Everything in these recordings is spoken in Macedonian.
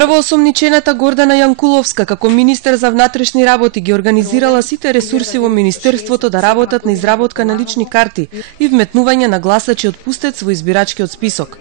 Прво осомничената Гордана Јанкуловска како министер за внатрешни работи ги организирала сите ресурси во министерството да работат на изработка на лични карти и вметнување на гласачи од пустец во избирачкиот список.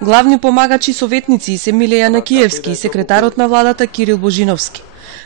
Главни помагачи советници се Милеја Накиевски и секретарот на владата Кирил Божиновски.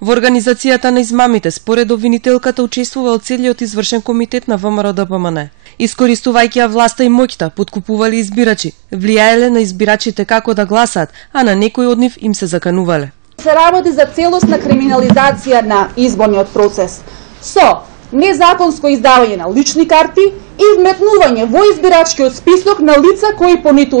Во организацијата на измамите, според обвинителката, учествувал целиот извршен комитет на ВМРО да ДПМН. Искористувајќи ја власта и моќта, подкупувале избирачи, влијаеле на избирачите како да гласаат, а на некои од нив им се заканувале. Се работи за целосна криминализација на изборниот процес со незаконско издавање на лични карти и вметнување во избирачкиот список на лица кои по ниту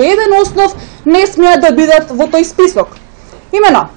еден основ не смеат да бидат во тој список. Имено,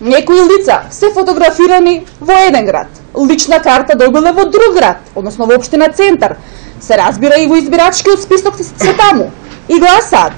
некои лица се фотографирани во еден град, лична карта добиле во друг град, односно во општина Центар, се разбира и во избирачкиот список се таму и гласаат.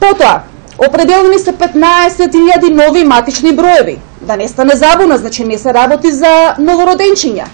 Потоа, определени се 15.000 нови матични броеви. Да не стане забуна, значи не се работи за новороденчиња.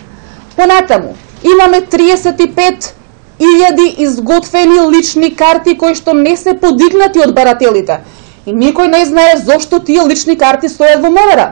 Понатаму, имаме 35 илјади изготвени лични карти кои што не се подигнати од барателите. И никој не знае зошто тие лични карти стојат во МВР.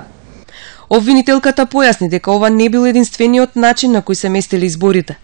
Обвинителката појасни дека ова не бил единствениот начин на кој се местели изборите.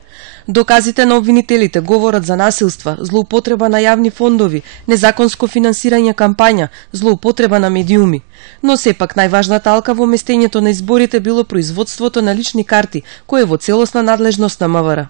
Доказите на обвинителите говорат за насилства, злоупотреба на јавни фондови, незаконско финансирање кампања, злоупотреба на медиуми. Но сепак најважната алка во местењето на изборите било производството на лични карти, кој е во целосна надлежност на МВР.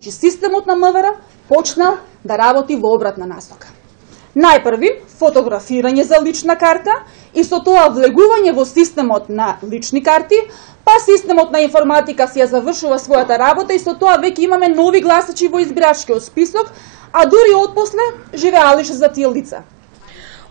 Системот на МВР почнал да работи во обратна насока. Најпрви, фотографирање за лична карта и со тоа влегување во системот на лични карти, па системот на информатика си ја завршува својата работа и со тоа веќе имаме нови гласачи во избирачкиот список, а дури отпосле живеалише за тие лица.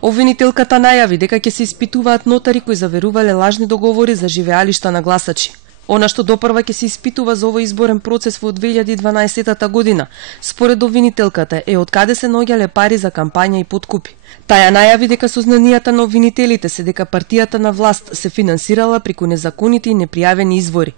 Обвинителката најави дека ќе се испитуваат нотари кои заверувале лажни договори за живеалишта на гласачи. Она што допрва ќе се испитува за овој изборен процес во 2012 година, според обвинителката, е од каде се наоѓале пари за кампања и подкупи. Таја најави дека сознанијата на обвинителите се дека партијата на власт се финансирала преку незаконити и непријавени извори.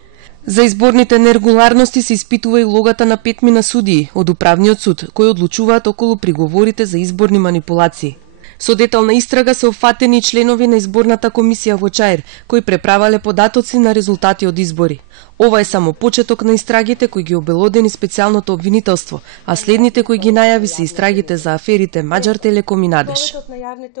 За изборните нерегуларности се испитува и логата на петмина судии од управниот суд, кои одлучуваат околу приговорите за изборни манипулации. Со детална истрага се офатени членови на изборната комисија во Чаир, кои преправале податоци на резултати од избори. Ова е само почеток на истрагите кои ги обелодени специјалното обвинителство, а следните кои ги најави се истрагите за аферите Маджар Телеком и Надеж. на јавните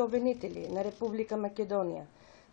обвинители на Република Македонија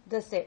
да се